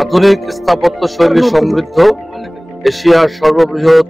আধুনিক স্থাপত্য শৈলী সমৃদ্ধ এশিয়ার সর্ববৃহৎ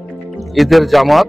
ঈদের জামাত,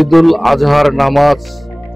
ঈদুল আজহার নামাজ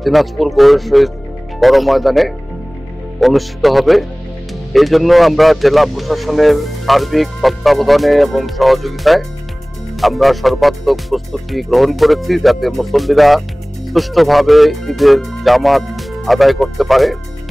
দিনাজপুর গৌর শহীদ বড় ময়দানে অনুষ্ঠিত হবে। এই জন্য আমরা জেলা প্রশাসনের সার্বিক তত্ত্বাবধানে এবং সহযোগিতায় আমরা সর্বাত্মক প্রস্তুতি গ্রহণ করেছি যাতে মুসল্লিরা সুষ্ঠুভাবে ঈদের জামাত আদায় করতে পারে।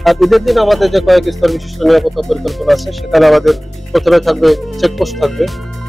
আর ঈদের দিন আমাদের যে কয়েক স্তর বিশিষ্ট নিরাপত্তা পরিকল্পনা আছে, সেখানে আমাদের প্রথমে থাকবে চেকপোস্ট থাকবে,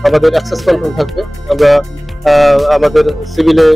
আমাদের অ্যাক্সেস কন্ট্রোল থাকবে। আমরা আমাদের সিভিলে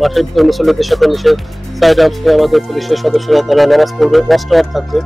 মাঠের ভিতরে মুসল্লিদের সাথে মিশে সাইড আপসে আমাদের পুলিশের সদস্যরা তারা নামাজ পড়বে ওয়াচ টাওয়ার থাকবে।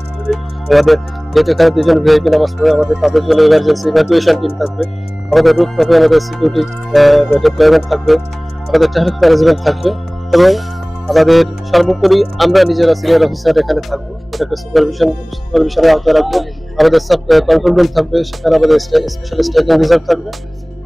আমাদের যেহেতু এখানে দুজন ভিআইপি নামাজ পড়বে আমাদের তাদের জন্য ইমার্জেন্সি ইভ্যাকুয়েশন টিম থাকবে। আমাদের রুট টপে আমাদের সিকিউরিটি ডিপ্লয়মেন্ট থাকবে। আমাদের ট্রাফিক ম্যানেজমেন্ট থাকবে। এবং আমাদের সর্বোপরি আমরা নিজেরা সিনিয়র অফিসার এখানে থাকব। এটাকে সুপারভিশন সুপারভিশনের আওতায় রাখব। আমাদের সাব কন্ট্রোল রুম থাকবে, সেখানে আমাদের স্পেশাল স্ট্রাইকিং রিজার্ভ থাকবে।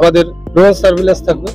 আমাদের ড্রোন সার্ভিলেন্স থাকবে।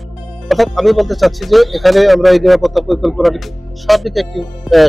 অর্থাৎ আমি বলতে চাচ্ছি যে এখানে আমরা এই নিরাপত্তা পরিকল্পনাটিকে সার্বিক একটি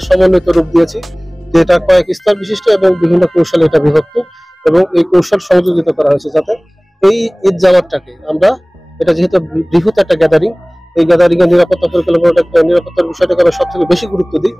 সমন্বিত রূপ দিয়েছি যেটা কয়েক স্তর বিশিষ্ট এবং বিভিন্ন কৌশলে এটা বিভক্ত এবং এই কৌশল সংযোজিত করা হয়েছে যাতে এই ঈদ জামাতটাকে আমরা এটা যেহেতু বৃহৎ একটা গ্যাদারিং এই গ্যাদারিং এর নিরাপত্তা পরিকল্পনাটা নিরাপত্তার বিষয়টাকে আমরা সব থেকে বেশি গুরুত্ব দিই।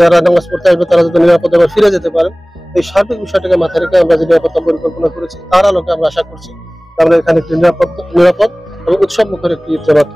যারা নামাজ পড়তে আসবে তারা যাতে নিরাপদে ফিরে যেতে পারেন এই সার্বিক বিষয়টাকে মাথায় রেখে আমরা যে নিরাপত্তা পরিকল্পনা করেছি তার আলোকে আমরা আশা করছি আমরা এখানে একটি নিরাপদ নিরাপদ এবং উৎসব মুখের একটি জামাত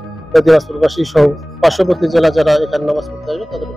দিনাজপুরবাসী সহ পার্শ্ববর্তী জেলা যারা এখানে নামাজ পড়তে আসবে তাদের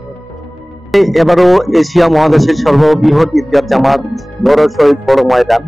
এবারও এশিয়া মহাদেশের সর্ববৃহৎ ঈদগাহ জামাত বড় শহীদ বড় ময়দান।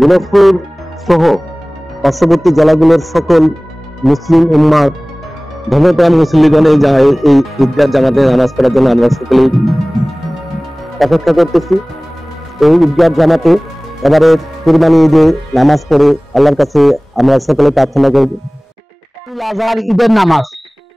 দিনাজপুর সহ পার্শ্ববর্তী জেলাগুলোর সকল মুসলিম উম্মার ধর্মপ্রাণ মুসলিমগণ এই এই ঈদগাহ জামাতে নামাজ পড়ার জন্য আমরা সকলেই অপেক্ষা করতেছি। এই ঈদগাহ জামাতে এবারে কুরবানি ঈদে নামাজ পড়ে আল্লাহর কাছে আমরা সকলে প্রার্থনা করব। আজহার ঈদের নামাজ।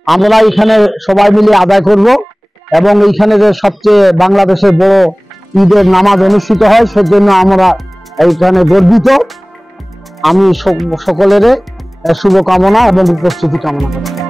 আমরা এখানে সবাই মিলে আদায় করব এবং এইখানে যে সবচেয়ে বাংলাদেশের বড় ঈদের নামাজ অনুষ্ঠিত হয়, সেজন্য আমরা এইখানে গর্বিত। আমি সক- সকলের শুভকামনা এবং উপস্থিতি কামনা করি।